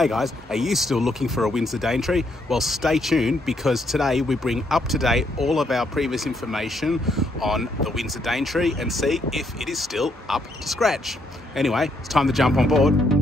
Hey guys, are you still looking for a Windsor Daintree? Well, stay tuned because today we bring up to date all of our previous information on the Windsor Daintree and see if it is still up to scratch. Anyway, it's time to jump on board.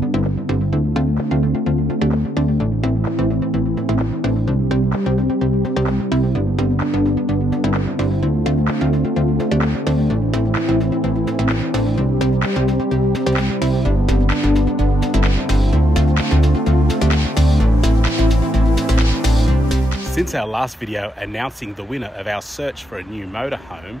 Last video announcing the winner of our search for a new motorhome,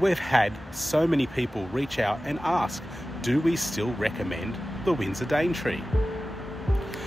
we've had so many people reach out and ask, do we still recommend the Windsor Daintree?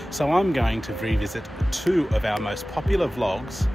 So I'm going to revisit two of our most popular vlogs,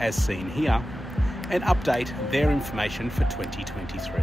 as seen here, and update their information for 2023.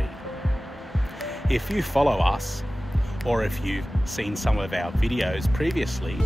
If you follow us, or if you've seen some of our videos previously,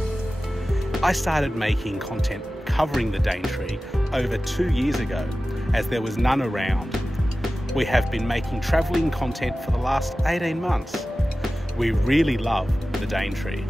I started making content covering the Daintree over two years ago as there was none around. We have been making travelling content for the last 18 months. We really love the Daintree.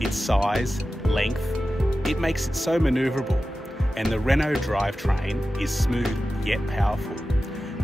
Its size, length, it makes it so manoeuvrable and the Renault drivetrain is smooth yet powerful.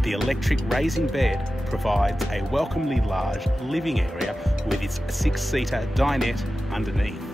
The electric raising bed provides a welcomely large living area with its six-seater dinette underneath.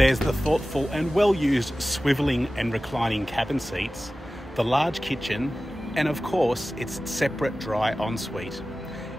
There's the thoughtful and well used swivelling and reclining cabin seats, the large kitchen, and of course, its separate dry ensuite.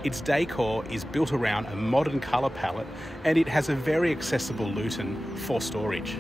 Its decor is built around a modern colour palette and it has a very accessible Luton for storage.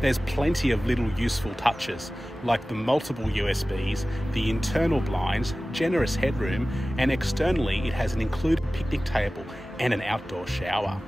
There's plenty of little useful touches, like the multiple USBs, the internal blinds, generous headroom, and externally it has an included picnic table and an outdoor shower.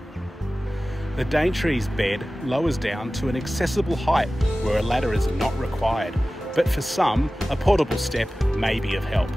The Daintree's bed lowers down to an accessible height where a ladder is not required, but for some, a portable step may be of help.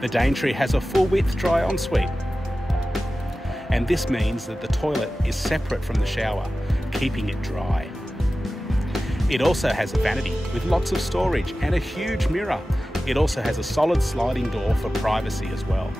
The Daintree has a full width dry ensuite, and this means that the toilet is separate from the shower, keeping it dry. It also has a vanity with lots of storage and a huge mirror. It also has a solid sliding door for privacy as well.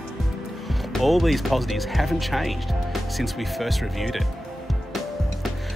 All these positives haven't changed since we first reviewed it.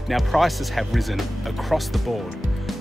Now, prices have risen across the board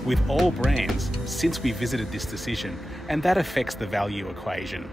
with all brands since we visited this decision, and that affects the value equation.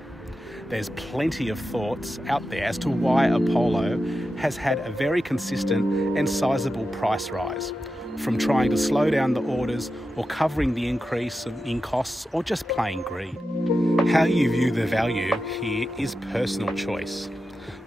There's plenty of thoughts out there as to why Apollo has had a very consistent and sizable price rise, from trying to slow down the orders or covering the increase in costs or just plain greed. How you view the value here is personal choice.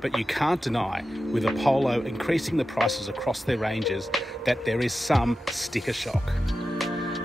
But you can't deny, with Apollo increasing the prices across their ranges, that there is some sticker shock.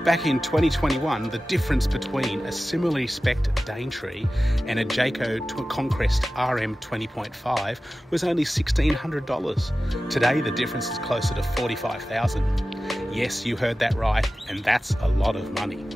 Back in 2021, the difference between a similarly spec'd Daintree and a Jayco Conquest RM 20.5 was only $1,600. Today, the difference is closer to 45,000. Yes, you heard that right, and that's a lot of money.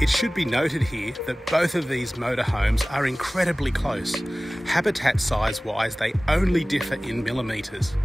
It should be noted here that both of these motorhomes are incredibly close. Habitat size wise, they only differ in millimetres.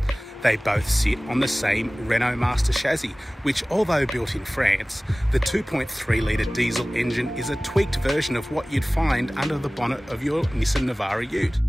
They both sit on the same Renault Master chassis, which, although built in France, the 2.3 litre diesel engine is a tweaked version of what you'd find under the bonnet of your Nissan Navara ute.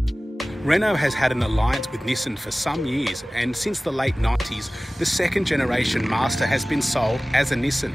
Renault has had an alliance with Nissan for some years, and since the late 90s, the second generation Master has been sold as a Nissan.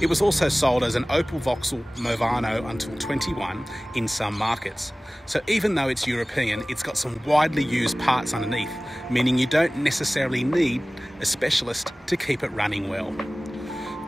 It was also sold as an Opel Vauxhall Movano until 21 in some markets. So even though it's European, it's got some widely used parts underneath, meaning you don't necessarily need a specialist to keep it running well.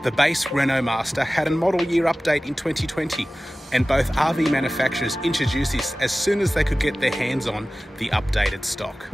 The base Renault Master had a model year update in 2020, and both RV manufacturers introduced this as soon as they could get their hands on the updated stock.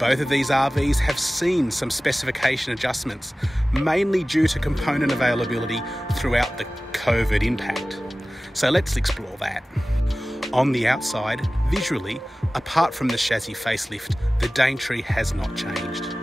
Both of these RVs have seen some specification adjustments, mainly due to component availability throughout the COVID impact. So let's explore that. On the outside, visually, apart from the chassis facelift, the Daintree has not changed.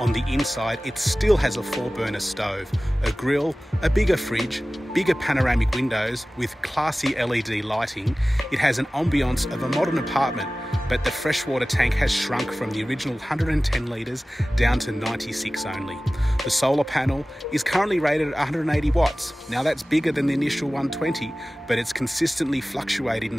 On the inside, it still has a four burner stove, a grill, a bigger fridge, bigger panoramic windows with classy LED lighting. It has an ambiance of a modern apartment, but the freshwater tank has shrunk from the original 110 litres down to 96 only. The solar panel is currently rated at 180 watts. Now that's bigger than the initial 120, but it's consistently fluctuated in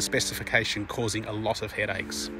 specification, causing a lot of headaches.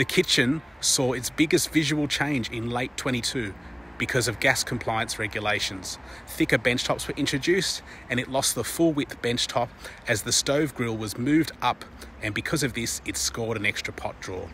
The kitchen saw its biggest visual change in late 22 because of gas compliance regulations. Thicker bench tops were introduced and it lost the full width bench top as the stove grill was moved up and because of this it scored an extra pot draw.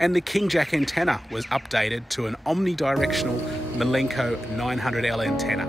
And the King Jack antenna was updated to an omnidirectional Malenco 900L antenna.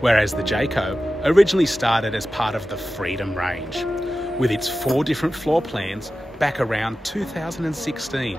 Whereas the Jayco originally started as part of the Freedom range, with its four different floor plans back around 2016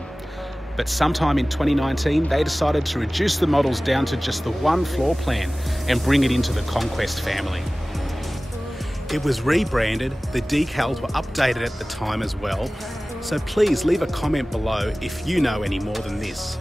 but sometime in 2019 they decided to reduce the models down to just the one floor plan and bring it into the Conquest family. It was rebranded, the decals were updated at the time as well, so please leave a comment below if you know any more than this.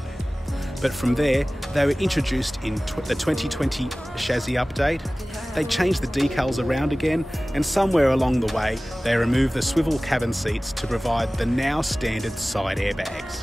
But from there, they were introduced in the 2020 chassis update. They changed the decals around again, and somewhere along the way, they removed the swivel cabin seats to provide the now standard side airbags.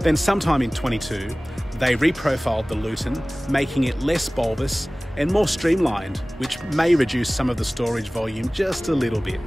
Then, sometime in 22, they reprofiled the Luton, making it less bulbous and more streamlined, which may reduce some of the storage volume just a little bit.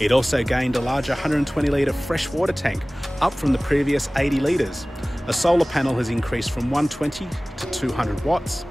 It also gained a larger 120 litre freshwater tank, up from the previous 80 litres. A solar panel has increased from 120 to 200 watts.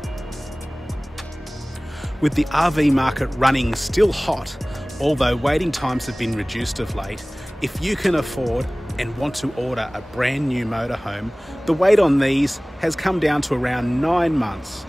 With the RV market running still hot, although waiting times have been reduced of late, if you can afford and want to order a brand new motorhome, the wait on these has come down to around nine months,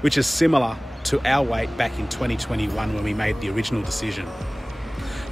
which is similar to our wait back in 2021 when we made the original decision.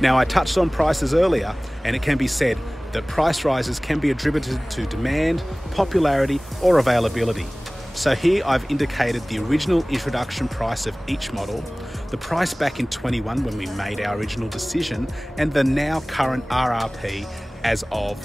Now, I touched on prices earlier, and it can be said that price rises can be attributed to demand, popularity, or availability. So here I've indicated the original introduction price of each model, the price back in 21 when we made our original decision, and the now current RRP as of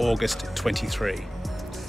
August 23.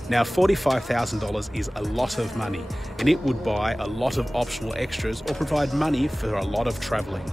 Now, $45,000 is a lot of money, and it would buy a lot of optional extras or provide money for a lot of travelling.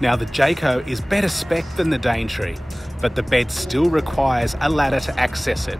Now, the Jayco is better spec than the Daintree, but the bed still requires a ladder to access it.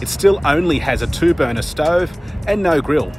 It still only has a two burner stove and no grill.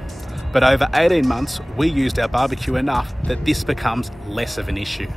But over 18 months, we used our barbecue enough that this becomes less of an issue.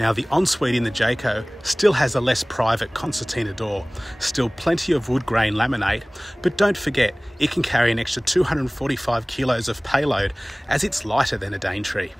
Now the ensuite in the Jayco still has a less private concertina door, still plenty of wood grain laminate, but don't forget it can carry an extra 245 kilos of payload as it's lighter than a Daintree.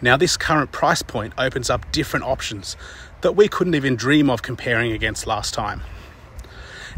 Now this current price point opens up different options that we couldn't even dream of comparing against last time.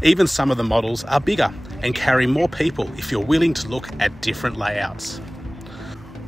Even some of the models are bigger and carry more people if you're willing to look at different layouts.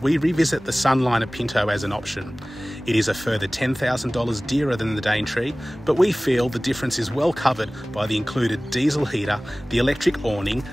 We revisit the Sunliner Pinto as an option it is a further $10,000 dearer than the Daintree, but we feel the difference is well covered by the included diesel heater, the electric awning,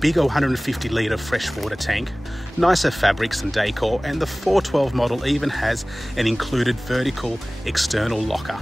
bigger 150 litre freshwater tank, nicer fabrics and decor, and the 412 model even has an included vertical external locker.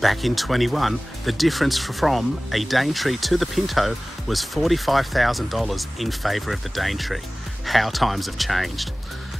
Back in 21, the difference from a Daintree to the Pinto was $45,000 in favour of the Daintree. How times have changed.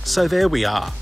So there we are.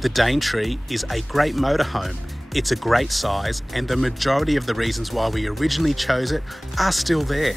The Daintree is a great motorhome. It's a great size, and the majority of the reasons why we originally chose it are still there.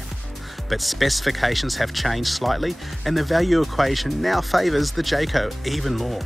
But specifications have changed slightly, and the value equation now favours the Jayco even more.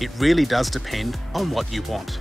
It really does depend on what you want.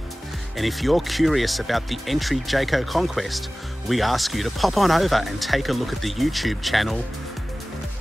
And if you're curious about the entry Jayco Conquest, we ask you to pop on over and take a look at the YouTube channel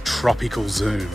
Tropical Zoom.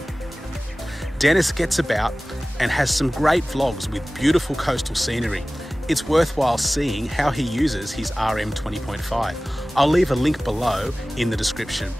Dennis gets about and has some great vlogs with beautiful coastal scenery. It's worthwhile seeing how he uses his RM 20.5. I'll leave a link below in the description.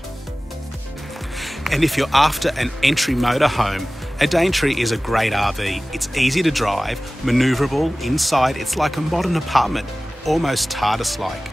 And if you're after an entry motorhome, a Daintree is a great RV. It's easy to drive, manoeuvrable, inside it's like a modern apartment, almost TARDIS-like.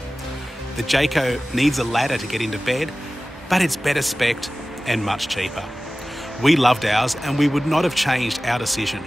The Jayco needs a ladder to get into bed, but it's better spec'd and much cheaper. We loved ours and we would not have changed our decision.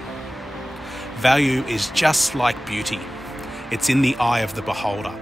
Value is just like beauty, it's in the eye of the beholder.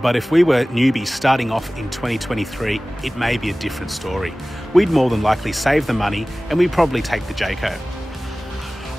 But if we were newbies starting off in 2023, it may be a different story. We'd more than likely save the money and we'd probably take the Jayco.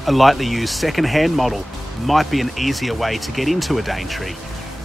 A lightly used second-hand model might be an easier way to get into a Daintree,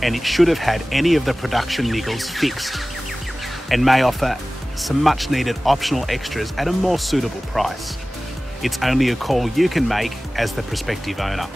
and it should have had any of the production niggles fixed and may offer some much needed optional extras at a more suitable price. It's only a call you can make as the prospective owner.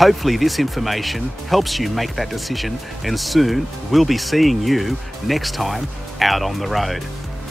Hopefully, this information helps you make that decision, and soon we'll be seeing you next time out on the road.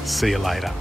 See you later.